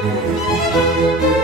Música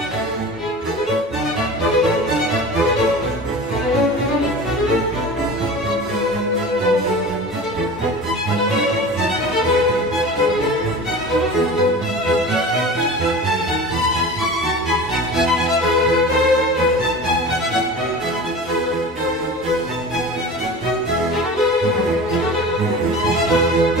Música